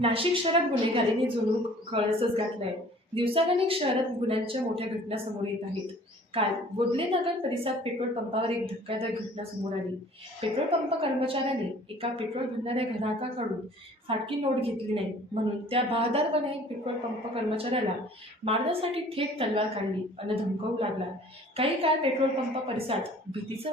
नाशिक शहरात गुन्हेगारीने जणू कळसच घातलाय दिवसागणिक शहरात गुन्ह्यांच्या मोठ्या घटना समोर येत आहेत. काल बोडले नगर परिसरात पेट्रोल पंपावर एक धक्कादायक घटना समोर आली. पेट्रोल पंप कर्मचाऱ्याने एका पेट्रोल भरणाऱ्या ग्राहकाकडून फाटकी नोट घेतली नाही म्हणून त्या बहादारपणे पेट्रोल पंप कर्मचाऱ्याला मारण्यासाठी थेट तलवार काढली आणि धमकावू लागला. काही काळ पेट्रोल पंप परिसरात भीतीचं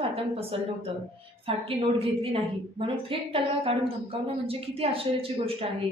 वातावरण पसरलं होतं. फाटकी नोट घेतली नाही म्हणून थेट तलवार काढून धमकावणं म्हणजे किती आश्चर्याची गोष्ट आहे.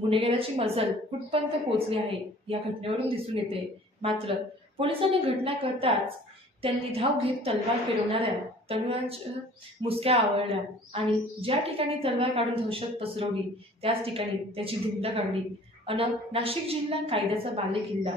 गुन्हेगाराची मजल कुठपर्यंत पोहोचली आहे या घटनेवरून दिसून येते. मात्र पोलिसांनी घटना करताच त्यांनी धाव घेत तलवार फिरवणाऱ्या तरुणांच्या मुसक्या आवळल्या आणि ज्या ठिकाणी तलवार काढून दहशत पसरवली त्याच ठिकाणी त्याची धिंड काढली. अन नाशिक जिल्हा कायद्याचा बाले किल्ला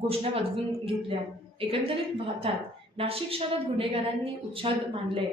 घोषणा बदलून घेतल्या. एकंदरीत भारतात नाशिक शहरात गुन्हेगारांनी उच्छाद मानले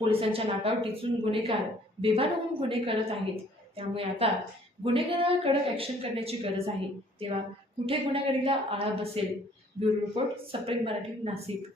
पोलिसांच्या नाकावर टिचून गुन्हेगार बेभान होऊन गुन्हे करत आहेत. त्यामुळे आता गुन्हेगारावर कडक ॲक्शन करण्याची गरज आहे. तेव्हा कुठे गुन्हेगारीला आळा बसेल? ब्युरो रिपोर्ट सप्रेम मराठी नाशिक.